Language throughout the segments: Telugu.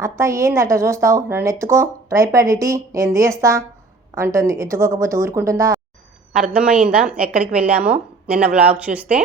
అత్త ఏందట చూస్తావు? నన్ను ఎత్తుకో. ట్రైప్యాడ్ ఇటీ నేను తీస్తా అంటుంది. ఎత్తుకోకపోతే ఊరుకుంటుందా? అర్థమైందా ఎక్కడికి వెళ్ళాము? నిన్న వ్లాగ్ చూస్తే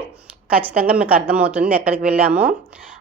ఖచ్చితంగా మీకు అర్థమవుతుంది ఎక్కడికి వెళ్ళాము.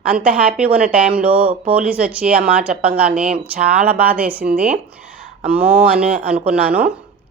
అంత హ్యాపీగా ఉన్న టైంలో పోలీస్ వచ్చి ఆ మాట చెప్పంగానే చాలా బాధ వేసింది. అమ్మో అని అనుకున్నాను.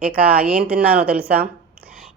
ఇక ఏం తిన్నానో తెలుసా?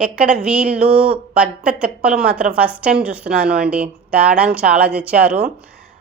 ఎక్కడ వీళ్ళు పడ్డ తిప్పలు మాత్రం ఫస్ట్ టైం చూస్తున్నాను అండి. తేడానికి చాలా తెచ్చారు.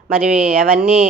మరి అవన్నీ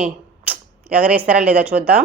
ఎగరేస్తారా లేదా చూద్దాం.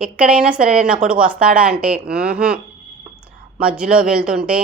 ఎక్కడైనా సరే నా కొడుకు వస్తాడా అంటే మధ్యలో వెళ్తుంటే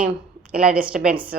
ఇలా డిస్టర్బెన్స్.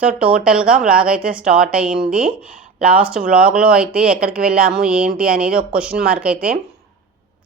సో టోటల్గా వ్లాగ్ అయితే స్టార్ట్ అయ్యింది. లాస్ట్ వ్లాగ్లో అయితే ఎక్కడికి వెళ్ళాము ఏంటి అనేది ఒక క్వశ్చన్ మార్క్ అయితే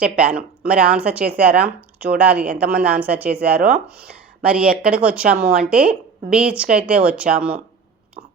చెప్పాను. మరి ఆన్సర్ చేశారా? చూడాలి ఎంతమంది ఆన్సర్ చేశారో. మరి ఎక్కడికి వచ్చాము అంటే బీచ్కి అయితే వచ్చాము.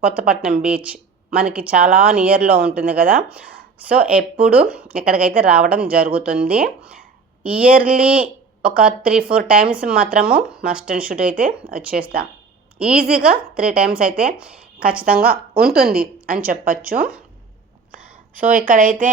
కొత్తపట్నం బీచ్. మనకి చాలా నియర్లో ఉంటుంది కదా. సో ఎప్పుడు ఇక్కడికైతే రావడం జరుగుతుంది ఇయర్లీ ఒక త్రీ ఫోర్ టైమ్స్ మాత్రము మస్ట్ అండ్ షూట్ అయితే వచ్చేస్తాం. ఈజీగా త్రీ టైమ్స్ అయితే ఖచ్చితంగా ఉంటుంది అని చెప్పచ్చు. సో ఇక్కడైతే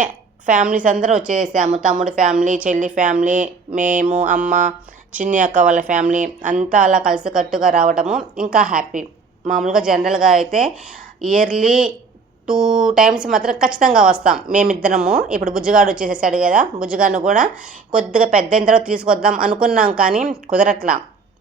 ఫ్యామిలీస్ అందరూ వచ్చేసాము తమ్ముడు ఫ్యామిలీ చెల్లి ఫ్యామిలీ మేము అమ్మ చిన్ని అక్క వాళ్ళ ఫ్యామిలీ అంతా అలా కలిసికట్టుగా రావడము ఇంకా హ్యాపీ. మామూలుగా జనరల్గా అయితే ఇయర్లీ టూ టైమ్స్ మాత్రం ఖచ్చితంగా వస్తాం మేమిద్దరము. ఇప్పుడు బుజ్జిగాడు వచ్చేసేసాడు కదా బుజ్జిగాడిని కూడా కొద్దిగా పెద్ద అయిన తర్వాత తీసుకొద్దాం అనుకున్నాం కానీ కుదరట్లా.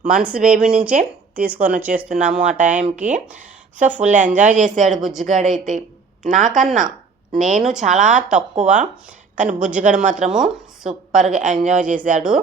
మనసు బేబీ నుంచే తీసుకొని వచ్చేస్తున్నాము ఆ టైంకి. సో ఫుల్ ఎంజాయ్ చేశాడు బుజ్జిగాడైతే. నాకన్నా నేను చాలా తక్కువ కానీ బుజ్జిగాడు మాత్రము సూపర్గా ఎంజాయ్ చేశాడు.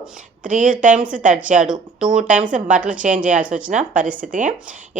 త్రీ టైమ్స్ తడిచాడు. టూ టైమ్స్ బట్టలు చేంజ్ చేయాల్సి వచ్చిన పరిస్థితి.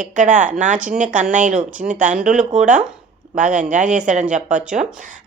ఇక్కడ నా చిన్ని కన్నయ్యలు చిన్ని తండ్రులు కూడా బాగా ఎంజాయ్ చేశాడని చెప్పొచ్చు.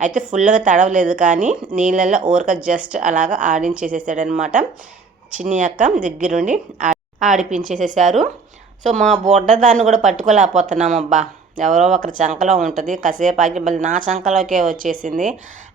అయితే ఫుల్గా తడవలేదు కానీ నీళ్ళల్లో ఊరక జస్ట్ అలాగా ఆడించేసేసాడనమాట చిన్ని అక్క దగ్గరుండి ఆడిపించేసేసారు. సో మా బొడ్డ దాన్ని కూడా పట్టుకోలేకపోతున్నాం అబ్బా ఎవరో ఒకరి చంకలో ఉంటుంది. కాసేపు ఆగి మళ్ళీ నా చంకలోకే వచ్చేసింది.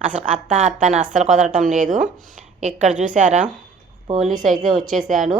అసలు అత్త అత్త అని అస్సలు కుదరటం లేదు. ఇక్కడ చూసారా? పోలీస్ అయితే వచ్చేసాడు.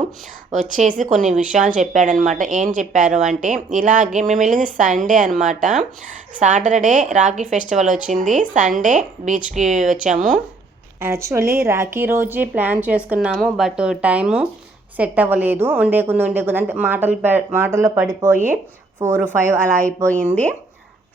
వచ్చేసి కొన్ని విషయాలు చెప్పాడనమాట. ఏం చెప్పారు అంటే ఇలాగే మేము వెళ్ళింది సండే అనమాట. సాటర్డే రాఖీ ఫెస్టివల్ వచ్చింది. సండే బీచ్కి వచ్చాము. యాక్చువల్లీ రాఖీ రోజే ప్లాన్ చేసుకున్నాము బట్ టైము సెట్ అవ్వలేదు. ఉండే కొంది ఉండే కొంది. అంటే మాటలు మాటల్లో పడిపోయి ఫోర్ ఫైవ్ అలా అయిపోయింది.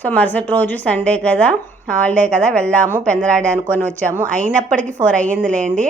సో మరుసటి రోజు సండే కదా హాలిడే కదా వెళ్దాము పెందలాడే అనుకొని వచ్చాము. అయినప్పటికీ ఫోర్ అయ్యిందిలేండి.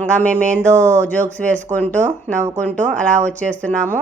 ఇంకా మేమేందో జోక్స్ వేసుకుంటూ నవ్వుకుంటూ అలా వచ్చేస్తున్నాము.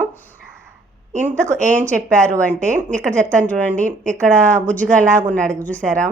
ఇంతకు ఏం చెప్పారు అంటే ఇక్కడ చెప్తాను చూడండి. ఇక్కడ బుజ్జిగా లాగా ఉన్నాడు చూసారా?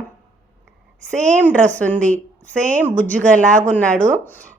సేమ్ డ్రెస్ ఉంది. సేమ్ బుజ్జిగా లాగున్నాడు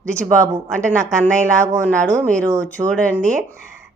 రిచిబాబు. అంటే నా కన్నయ్య లాగా ఉన్నాడు. మీరు చూడండి.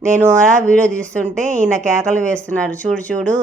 నేను అలా వీడియో తీస్తుంటే ఈయన కేకలు వేస్తున్నాడు. చూడు చూడు.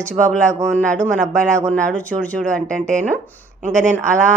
రిచిబాబు లాగా ఉన్నాడు. మన అబ్బాయి లాగా ఉన్నాడు. చూడు చూడు అంటేను ఇంకా నేను అలా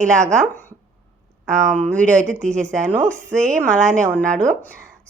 ఇలాగా వీడియో అయితే తీసేసాను సేమ్ అలానే ఉన్నాడు.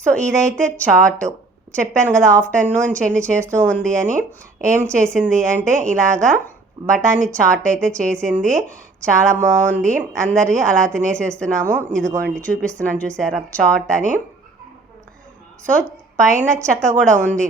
సో ఇదైతే చాట్. చెప్పాను కదా ఆఫ్టర్నూన్ చెల్లి చేస్తూ ఉంది అని. ఏం చేసింది అంటే ఇలాగా బఠానీ చాట్ అయితే చేసింది. చాలా బాగుంది. అందరికీ అలా తినేసేస్తున్నాము. ఇదిగోండి చూపిస్తున్నాను చూసారా చాట్ అని. సో పైన చెక్క కూడా ఉంది.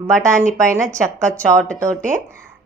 బఠానీ పైన చెక్క చాట్ తోటి.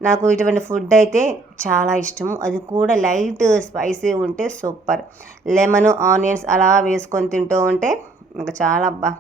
నాకు ఇటువంటి ఫుడ్ అయితే చాలా ఇష్టం అది కూడా లైట్ స్పైసీ ఉంటే సూపర్. లెమన్ ఆనియన్స్ అలా వేసుకొని తింటూ ఉంటే ఇంకా చాలా అబ్బా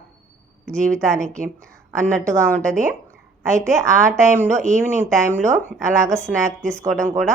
జీవితానికి అన్నట్టుగా ఉంటుంది. అయితే ఆ టైంలో ఈవినింగ్ టైంలో అలాగ స్నాక్ తీసుకోవడం కూడా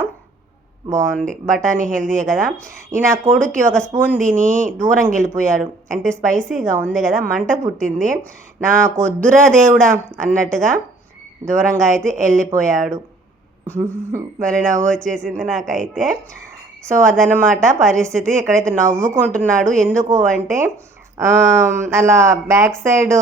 బాగుంది. బఠానీ హెల్దీయే కదా. ఈ నా కొడుక్కి ఒక స్పూన్ తిని దూరంగా వెళ్ళిపోయాడు. అంటే స్పైసీగా ఉంది కదా మంట పుట్టింది. నాకు కొద్దురా దేవుడా అన్నట్టుగా దూరంగా అయితే వెళ్ళిపోయాడు. మరి నవ్వు వచ్చేసింది నాకైతే. సో అదనమాట పరిస్థితి. ఇక్కడైతే నవ్వుకుంటున్నాడు ఎందుకు అంటే అలా బ్యాక్ సైడ్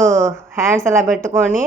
హ్యాండ్స్ అలా పెట్టుకొని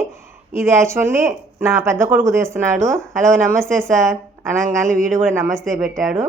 ఇది యాక్చువల్లీ నా పెద్ద కొడుకు తీస్తున్నాడు. హలో నమస్తే సార్. అనగానే వీడు కూడా నమస్తే పెట్టాడు.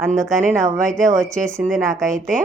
అందుకని నవ్వైతే వచ్చేసింది నాకైతే.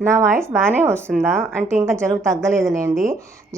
నా వాయిస్ బాగానే వస్తుందా? అంటే ఇంకా జలుబు తగ్గలేదులేండి.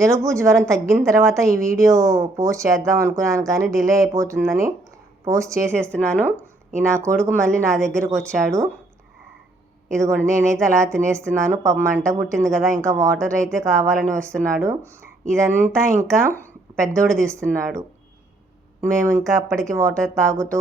జలుబు జ్వరం తగ్గిన తర్వాత ఈ వీడియో పోస్ట్ చేద్దాం అనుకున్నాను కానీ డిలే అయిపోతుందని పోస్ట్ చేసేస్తున్నాను. ఈ నా కొడుకు మళ్ళీ నా దగ్గరకు వచ్చాడు. ఇదిగోండి నేనైతే అలా తినేస్తున్నాను. పాపం మంట పుట్టింది కదా ఇంకా వాటర్ అయితే కావాలని వస్తున్నాడు. ఇదంతా ఇంకా పెద్దోడు తీస్తున్నాడు. మేము ఇంకా అప్పటికి వాటర్ తాగుతూ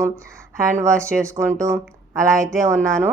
హ్యాండ్ వాష్ చేసుకుంటూ అలా అయితే ఉన్నాను.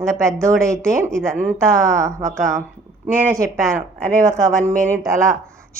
ఇంకా పెద్దోడైతే ఇదంతా ఒక నేనే చెప్పాను. అరే ఒక వన్ మినిట్ అలా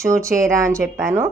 షూట్ చేయరా అని చెప్పాను.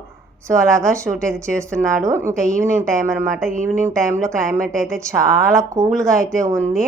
సో అలాగా షూట్ అయితే చేస్తున్నాడు. ఇంకా ఈవినింగ్ టైం అనమాట ఈవినింగ్ టైంలో క్లైమేట్ అయితే చాలా కూల్గా అయితే ఉంది.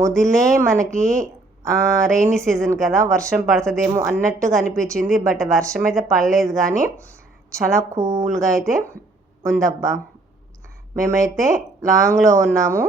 మొదలే మనకి రైనీ సీజన్ కదా వర్షం పడుతుందేమో అన్నట్టుగా అనిపించింది. బట్ వర్షం అయితే పడలేదు కానీ చాలా కూల్గా అయితే ఉందబ్బా. మేమైతే లాంగ్లో ఉన్నాము.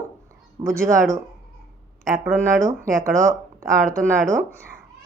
బుజ్జిగాడు ఎక్కడున్నాడు? ఎక్కడో ఆడుతున్నాడు.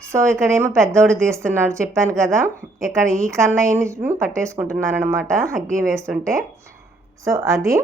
సో ఇక్కడేమో పెద్దోడు తీస్తున్నాడు. చెప్పాను కదా ఇక్కడ ఈ కన్నయ్యని పట్టేసుకుంటున్నాను అనమాట హగ్గి వేస్తుంటే. సో అది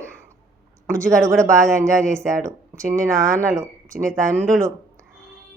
బుజ్జిగాడు కూడా బాగా ఎంజాయ్ చేశాడు. చిన్ని నాన్నలు చిన్ని తండ్రులు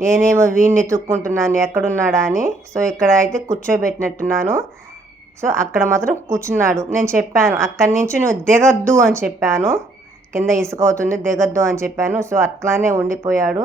నేనేమో వీడిని ఎత్తుక్కుంటున్నాను ఎక్కడున్నాడా అని. సో ఇక్కడ అయితే కూర్చోబెట్టినట్టున్నాను. సో అక్కడ మాత్రం కూర్చున్నాడు. నేను చెప్పాను అక్కడి నుంచి నువ్వు దిగద్దు అని చెప్పాను. కింద ఇసుక అవుతుంది దిగద్దు అని చెప్పాను. సో అట్లానే ఉండిపోయాడు.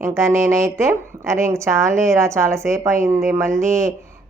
ఇంకా నేనైతే అరే ఇంక చాలేరా చాలాసేపు అయింది మళ్ళీ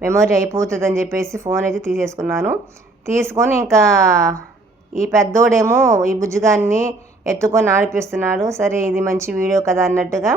మెమొరీ అయిపోతుంది అని చెప్పేసి ఫోన్ అయితే తీసేసుకున్నాను. తీసుకొని ఇంకా ఈ పెద్దోడేమో ఈ బుజ్జిగాన్ని ఎత్తుకొని ఆడిపిస్తున్నాడు. సరే ఇది మంచి వీడియో కదా అన్నట్టుగా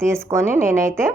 తీసుకొని నేనైతే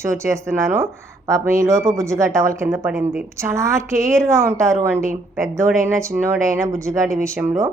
షూట్ చేస్తున్నాను. పాపం ఈ లోపు బుజ్జిగా టవల్ కింద పడింది. చాలా కేర్గా ఉంటారు అండి. పెద్దోడైనా చిన్నోడైనా బుజ్జిగాడి విషయంలో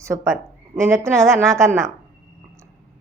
సూపర్. నేను చెప్తున్నా కదా నాకన్నా.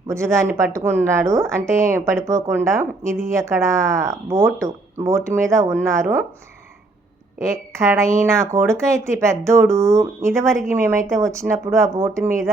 భుజగాన్ని పట్టుకున్నాడు. అంటే పడిపోకుండా ఇది అక్కడ బోటు బోటు మీద ఉన్నారు. ఎక్కడైనా కొడుకు అయితే పెద్దోడు ఇదివరకు మేమైతే వచ్చినప్పుడు ఆ బోటు మీద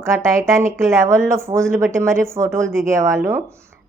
ఒక టైటానిక్ లెవెల్లో ఫోజులు పెట్టి మరీ ఫోటోలు దిగేవాళ్ళు.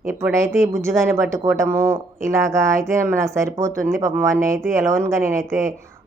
ఇప్పుడైతే ఈ బుజ్జిగాని పట్టుకోవటము ఇలాగా అయితే నాకు సరిపోతుంది. పాపం వాడిని అయితే ఎలోన్గా నేనైతే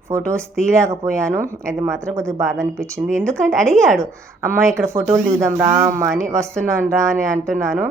ఫొటోస్ తీయలేకపోయాను. అది మాత్రం కొద్దిగా బాధ అనిపించింది. ఎందుకంటే అడిగాడు అమ్మ ఇక్కడ ఫోటోలు దిగుదాం రా అమ్మ అని. వస్తున్నాను రా అని అంటున్నాను.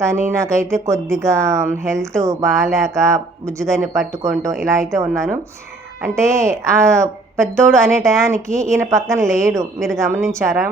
కానీ నాకైతే కొద్దిగా హెల్త్ బాగాలేక బుజ్జిగాని పట్టుకుంటూ ఇలా అయితే ఉన్నాను. అంటే ఆ పెద్దోడు అనే టయానికి ఈయన పక్కన లేడు. మీరు గమనించారా?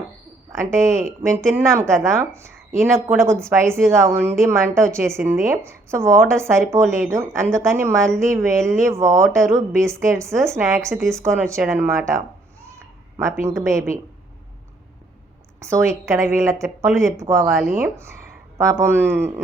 అంటే మేము తిన్నాం కదా. ఈయనకు కూడా కొద్దిగా స్పైసీగా ఉండి మంట వచ్చేసింది. సో వాటర్ సరిపోలేదు. అందుకని మళ్ళీ వెళ్ళి వాటరు బిస్కెట్స్ స్నాక్స్ తీసుకొని వచ్చాడనమాట మా పింక్ బేబీ. సో ఇక్కడ వీళ్ళ తిప్పలు చెప్పుకోవాలి. పాపం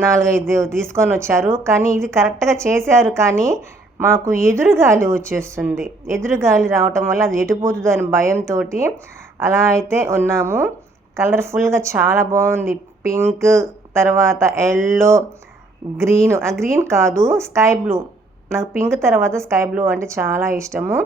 నాలుగైదు తీసుకొని వచ్చారు. కానీ ఇది కరెక్ట్గా చేశారు. కానీ మాకు ఎదురుగాలి వచ్చేస్తుంది. ఎదురుగాలి రావటం వల్ల అది ఎటుపోతుందో అని భయంతో అలా అయితే ఉన్నాము. కలర్ఫుల్గా చాలా బాగుంది. పింక్ తర్వాత ఎల్లో గ్రీన్. ఆ గ్రీన్ కాదు స్కై బ్లూ. నాకు పింక్ తర్వాత స్కై బ్లూ అంటే చాలా ఇష్టము.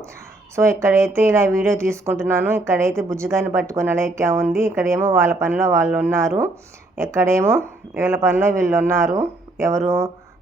సో ఇక్కడైతే ఇలా వీడియో తీసుకుంటున్నాను. ఇక్కడైతే బుజ్జిగాని పట్టుకుని అలెక్కా ఉంది. ఇక్కడేమో వాళ్ళ పనిలో వాళ్ళు ఉన్నారు. ఎక్కడేమో వీళ్ళ పనిలో వీళ్ళు ఉన్నారు. ఎవరు?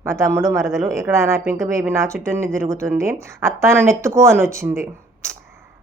మా తమ్ముడు మరదలు ఇక్కడ నా పింక్ బేబీ నా చుట్టూని తిరుగుతుంది. అత్త నన్ను ఎత్తుకో అని వచ్చింది.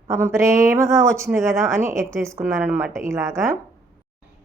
పాపం ప్రేమగా వచ్చింది కదా అని ఎత్తేసుకున్నానమాట ఇలాగా.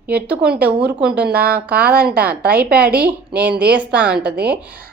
ఎత్తుకుంటే ఊరుకుంటుందా? కాదంట. ట్రైప్యాడి నేను తీస్తా అంటది.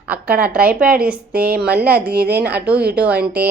అక్కడ ట్రైప్యాడ్ ఇస్తే మళ్ళీ అది ఏదైనా అటు ఇటు అంటే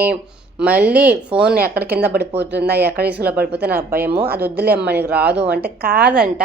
మళ్ళీ ఫోన్ ఎక్కడ కింద పడిపోతుందా? ఎక్కడ ఇసులో పడిపోతే నాకు భయము. అది వద్దులేమ్మా నీకు రాదు అంటే కాదంట.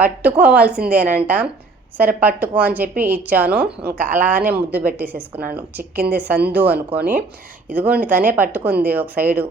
పట్టుకోవాల్సిందేనంట. సరే పట్టుకో అని చెప్పి ఇచ్చాను. ఇంకా అలానే ముద్దు పెట్టేసేసుకున్నాను. చిక్కింది సందు అనుకొని. ఇదిగోండి తనే పట్టుకుంది ఒక సైడు.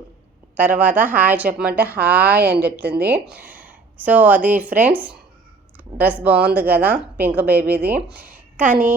తర్వాత హాయ్ చెప్పమంటే హాయ్ అని చెప్తుంది. సో అది ఫ్రెండ్స్ డ్రెస్ బాగుంది కదా పింక్ బేబీది. కానీ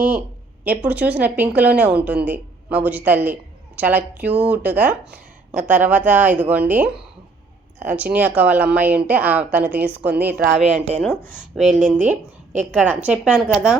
ఎప్పుడు చూసిన పింక్లోనే ఉంటుంది మా బుజ్జి తల్లి. చాలా క్యూట్గా తర్వాత ఇదిగోండి చిన్ని అక్క వాళ్ళ అమ్మాయి ఉంటే తను తీసుకుంది రావే అంటేను వెళ్ళింది. ఇక్కడ చెప్పాను కదా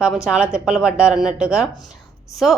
పాపం చాలా తిప్పలు పడ్డారు అన్నట్టుగా సో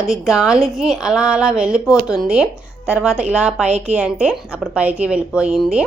అది గాలికి అలా అలా వెళ్ళిపోతుంది. తర్వాత ఇలా పైకి అంటే అప్పుడు పైకి వెళ్ళిపోయింది.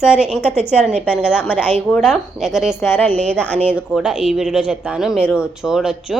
సరే ఇంకా తెచ్చారని చెప్పాను కదా మరి అవి కూడా ఎగరేసారా లేదా అనేది కూడా ఈ వీడియోలో చెప్తాను. మీరు చూడొచ్చు.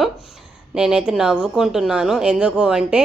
నేనైతే నవ్వుకుంటున్నాను. ఎందుకు అంటే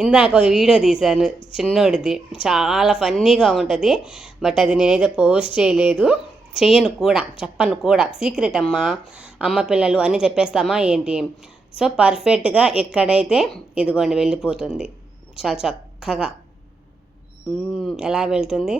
ఇందాక ఒక వీడియో తీశాను చిన్నోడిది. చాలా ఫన్నీగా ఉంటుంది బట్ అది నేనైతే పోస్ట్ చేయలేదు. చేయను కూడా చెప్పను కూడా. సీక్రెట్ అమ్మ అమ్మ పిల్లలు అని చెప్పేస్తామా ఏంటి? సో పర్ఫెక్ట్గా ఎక్కడైతే ఇదిగోండి వెళ్ళిపోతుంది. చాలా చక్కగా. ఎలా వెళ్తుంది?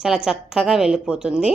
చాలా చక్కగా వెళ్ళిపోతుంది.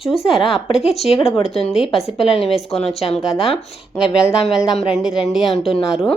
చూసారా? అప్పటికే చీకటి పడుతుంది. పసిపిల్లల్ని వేసుకొని వచ్చాము కదా. ఇంకా వెళ్దాం వెళ్దాం రండి రండి అంటున్నారు.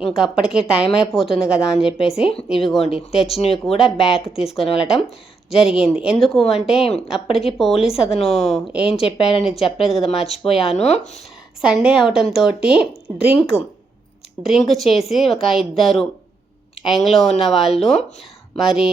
ఇంకా అప్పటికే టైం అయిపోతుంది కదా అని చెప్పేసి ఇవిగోండి. తెచ్చినవి కూడా బ్యాగ్ తీసుకొని వెళ్ళటం జరిగింది. ఎందుకు అంటే అప్పటికి పోలీస్ అతను ఏం చెప్పాడని చెప్పలేదు కదా మర్చిపోయాను. సండే అవటంతో డ్రింక్ డ్రింక్ చేసి ఒక ఇద్దరు యాంగ్లో ఉన్న వాళ్ళు మరి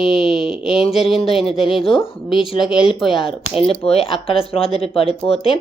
ఏం జరిగిందో ఏందో తెలియదు బీచ్లోకి వెళ్ళిపోయారు. వెళ్ళిపోయి అక్కడ స్పృహ తప్పి పడిపోతే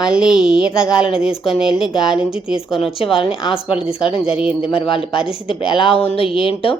మళ్ళీ ఈతగాళ్ళని తీసుకొని వెళ్ళి గాలించి తీసుకొని వచ్చి వాళ్ళని హాస్పిటల్ తీసుకెళ్ళడం జరిగింది. మరి వాళ్ళ పరిస్థితి ఇప్పుడు ఎలా ఉందో ఏంటో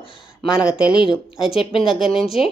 మనకు తెలియదు అది చెప్పిన దగ్గర నుంచి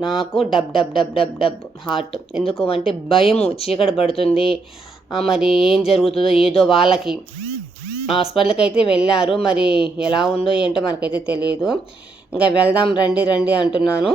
నాకు dub dub dub dub dub heart ఎందుకు అంటే భయము చీకటి పడుతుంది. మరి ఏం జరుగుతుందో ఏదో వాళ్ళకి. హాస్పిటల్కి అయితే వెళ్ళారు. మరి ఎలా ఉందో ఏంటో మనకైతే తెలియదు ఇంకా వెళ్దాం రండి రండి అంటున్నాను.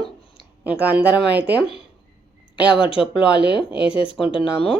ఇంకా అందరం అయితే ఎవరి చెప్పులు వాళ్ళు వేసేసుకుంటున్నాము.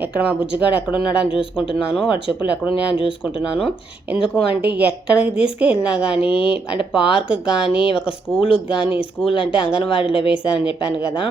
ఎక్కడ మా బుజ్జిగాడు ఎక్కడున్నాడని చూసుకుంటున్నాను. వాడి చెప్పులు ఎక్కడున్నాయని చూసుకుంటున్నాను. ఎందుకు అంటే ఎక్కడికి తీసుకెళ్ళినా కానీ అంటే పార్క్ కానీ ఒక స్కూల్కి కానీ స్కూల్ అంటే అంగన్వాడీలో వేశారని చెప్పాను కదా.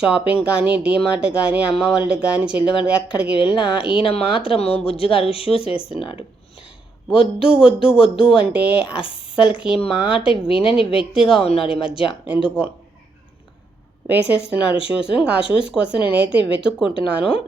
షాపింగ్ కానీ డీమార్ట్ కానీ అమ్మ వాళ్ళకి కానీ చెల్లి వాళ్ళకి ఎక్కడికి వెళ్ళినా ఈయన మాత్రము బుజ్జిగాడికి షూస్ వేస్తున్నాడు. వద్దు వద్దు వద్దు అంటే అస్సలకి మాట వినని వ్యక్తిగా ఉన్నాడు ఈ మధ్య. ఎందుకో? వేసేస్తున్నాడు షూస్ ఇంకా ఆ షూస్ కోసం నేనైతే వెతుక్కుంటున్నాను.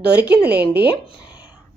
దొరికింది లేండి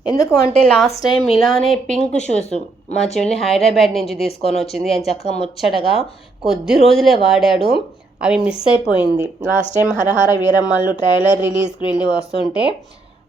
ఎందుకు అంటే లాస్ట్ టైం ఇలానే పింక్ షూస్ మా చెల్లి హైదరాబాద్ నుంచి తీసుకొని వచ్చింది. అని చక్కగా ముచ్చటగా కొద్ది రోజులే వాడాడు. అవి మిస్ అయిపోయింది. లాస్ట్ టైం హరహర వీరమ్మలు ట్రైలర్ రిలీజ్కి వెళ్ళి వస్తుంటే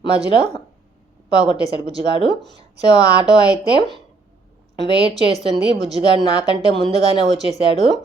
మధ్యలో పోగొట్టేశాడు బుజ్జిగాడు. సో ఆటో అయితే వెయిట్ చేస్తుంది. బుజ్జిగాడు నాకంటే ముందుగానే వచ్చేసాడు.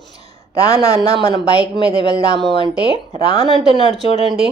రా నాన్న మనం బైక్ మీద వెళ్దాము అంటే రానంటున్నాడు చూడండి.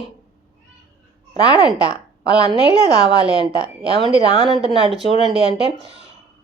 రాడంట. వాళ్ళ అన్నయ్యలే కావాలి అంట. ఏమండి రానంటున్నాడు చూడండి అంటే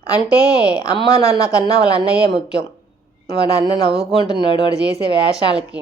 అంటే అమ్మ నాన్న కన్నా వాళ్ళ అన్నయ్యే ముఖ్యం. వాడు అన్న నవ్వుకుంటున్నాడు వాడు చేసే వేషాలకి.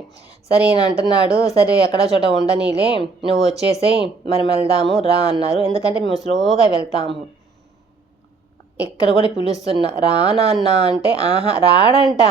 సరే ఈయన అంటున్నాడు సరే ఎక్కడో చోట ఉండనీలే నువ్వు వచ్చేసేయి మనం వెళ్దాము రా అన్నారు. ఎందుకంటే మేము స్లోగా వెళ్తాము. ఇక్కడ కూడా పిలుస్తున్నా రా అన్న అంటే ఆహా రాడంట.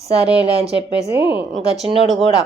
సరేలే అని చెప్పేసి ఇంకా చిన్నోడు కూడా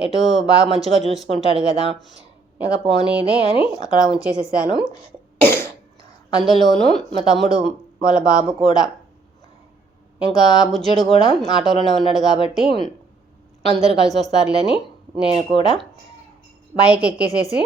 ఎటు బాగా మంచిగా చూసుకుంటాడు కదా ఇంకా పోనీలే అని అక్కడ ఉంచేసేసాను. అందులోనూ మా తమ్ముడు వాళ్ళ బాబు కూడా ఇంకా బుజ్జుడు కూడా ఆటోలోనే ఉన్నాడు కాబట్టి అందరూ కలిసి వస్తారులేని నేను కూడా బైక్ ఎక్కేసేసి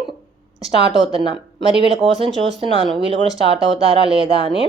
స్టార్ట్ అవుతున్నాం. మరి వీళ్ళ కోసం చూస్తున్నాను వీళ్ళు కూడా స్టార్ట్ అవుతారా లేదా అని.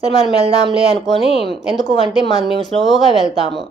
సరే మనం వెళ్దాంలే అనుకొని ఎందుకు అంటే మనం మేము స్లోగా వెళ్తాము.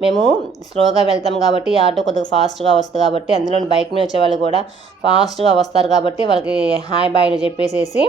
మేము స్లోగా వెళ్తాం కాబట్టి ఆటో కొద్దిగా ఫాస్ట్గా వస్తుంది కాబట్టి అందులో బైక్ మీద వచ్చే వాళ్ళు కూడా ఫాస్ట్గా వస్తారు కాబట్టి వాళ్ళకి హాయ్ బాయ్ని చెప్పేసేసి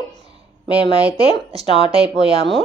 మేమైతే స్టార్ట్ అయిపోయాము.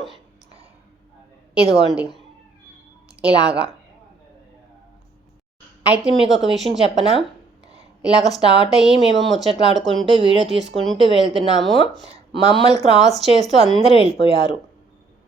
ఇదిగోండి. ఇలాగా. అయితే మీకు ఒక విషయం చెప్పనా? ఇలాగ స్టార్ట్ అయ్యి మేము ముచ్చట్లాడుకుంటూ వీడియో తీసుకుంటూ వెళ్తున్నాము. మమ్మల్ని క్రాస్ చేస్తూ అందరూ వెళ్ళిపోయారు.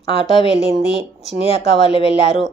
ఆటో వెళ్ళింది చిన్ని అక్క వాళ్ళు వెళ్ళారు.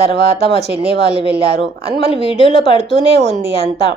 తర్వాత మా చెల్లి వాళ్ళు వెళ్ళారు. అని మళ్ళీ వీడియోలో పడుతూనే ఉంది అంతా.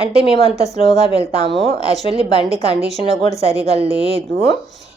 అంటే మేము అంత స్లోగా వెళ్తాము. యాక్చువల్లీ బండి కండిషన్లో కూడా సరిగా లేదు.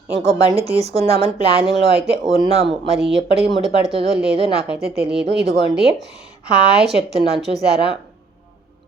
ఇంకో బండి తీసుకుందామని ప్లానింగ్లో అయితే ఉన్నాము. మరి ఎప్పటికి ముడిపడుతుందో లేదో నాకైతే తెలియదు ఇదిగోండి. హాయ్ చెప్తున్నాను. చూసారా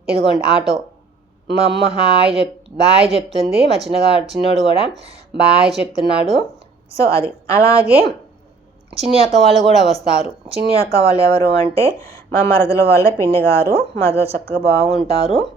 ఇదిగోండి ఆటో. మా అమ్మ హాయ్ చెప్ బాయ్ చెప్తుంది. మా చిన్నగా చిన్నోడు కూడా బాయ్ చెప్తున్నాడు. సో అది. అలాగే చిన్ని అక్క వాళ్ళు కూడా వస్తారు. చిన్ని అక్క వాళ్ళు ఎవరు అంటే మా మరదల వాళ్ళ పిన్ని గారు. మరదలు చక్కగా బాగుంటారు.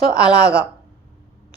సో అలాగా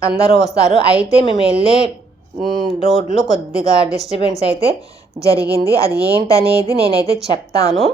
అందరూ వస్తారు. అయితే మేము వెళ్ళే రోడ్లో కొద్దిగా డిస్టర్బెన్స్ అయితే జరిగింది. అది ఏంటనేది నేనైతే చెప్తాను.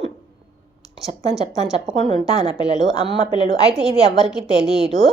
చెప్తాను చెప్తాను చెప్పకుండా ఉంటాను పిల్లలు అమ్మ పిల్లలు. అయితే ఇది ఎవరికి తెలియదు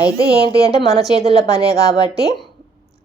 అయితే ఏంటి అంటే మన చేతుల్లో పనే కాబట్టి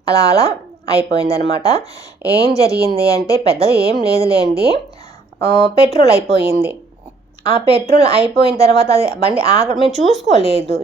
అలా అలా అయిపోయిందనమాట. ఏం జరిగింది అంటే పెద్దగా ఏం లేదులేండి. పెట్రోల్ అయిపోయింది. ఆ పెట్రోల్ అయిపోయిన తర్వాత అది బండి ఆగ మేము చూసుకోలేదు.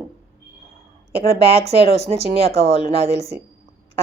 ఇక్కడ బ్యాక్ సైడ్ వస్తుంది చిన్న అక్క వాళ్ళు నాకు తెలిసి.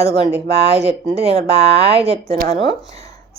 అదిగోండి బాయ్ చెప్తుంది. నేను బాయ్ చెప్తున్నాను.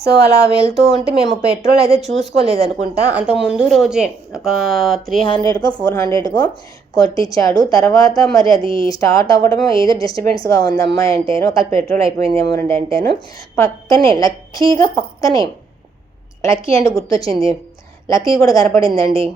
సో అలా వెళ్తూ ఉంటే మేము పెట్రోల్ అయితే చూసుకోలేదు అనుకుంటా. అంత ముందు రోజే ఒక త్రీ హండ్రెడ్కో ఫోర్ హండ్రెడ్కో కొట్టించాడు. తర్వాత మరి అది స్టార్ట్ అవ్వడం ఏదో డిస్టర్బెన్స్గా ఉంది అమ్మాయి అంటేను. ఒకవేళ పెట్రోల్ అయిపోయిందేమోనండి అంటేను. పక్కనే లక్కీగా పక్కనే లక్కీ అంటే గుర్తొచ్చింది. లక్కీ కూడా కనపడిందండి.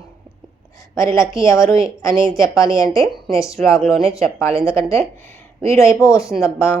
మరి లక్కీ ఎవరు అనేది చెప్పాలి అంటే నెక్స్ట్ బ్లాగ్లోనే చెప్పాలి. ఎందుకంటే వీడియో అయిపో వస్తుందబ్బా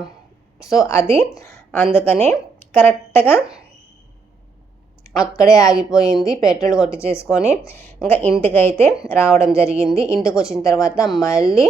సో అది అందుకనే కరెక్ట్గా అక్కడే ఆగిపోయింది పెట్రోల్ కొట్టించేసుకొని ఇంకా ఇంటికైతే రావడం జరిగింది. ఇంటికి వచ్చిన తర్వాత మళ్ళీ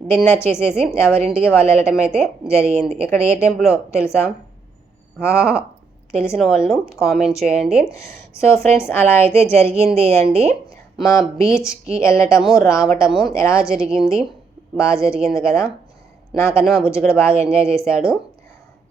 డిన్నర్ చేసేసి ఎవరింటికి వాళ్ళు వెళ్ళటం అయితే జరిగింది. ఇక్కడ ఏ టెంపులో తెలుసా? హా తెలిసిన వాళ్ళు కామెంట్ చేయండి. సో ఫ్రెండ్స్ అలా అయితే జరిగింది అండి. మా బీచ్కి వెళ్ళటము రావటము ఎలా జరిగింది? బాగా జరిగింది కదా. నాకన్నా మా బుజ్జి కూడా బాగా ఎంజాయ్ చేశాడు.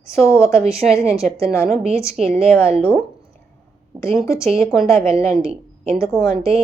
సో ఒక విషయం అయితే నేను చెప్తున్నాను. బీచ్కి వెళ్ళే వాళ్ళు డ్రింక్ చేయకుండా వెళ్ళండి. ఎందుకు అంటే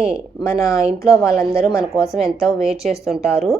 మన ఇంట్లో వాళ్ళందరూ మన కోసం ఎంతో వెయిట్ చేస్తుంటారు.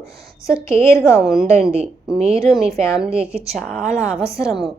సో కేర్గా ఉండండి. మీరు మీ ఫ్యామిలీకి చాలా అవసరము.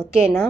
ఓకేనా?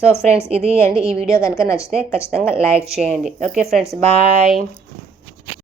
సో ఫ్రెండ్స్ ఇది అండి. ఈ వీడియో కనుక నచ్చితే ఖచ్చితంగా లైక్ చేయండి. Okay friends bye.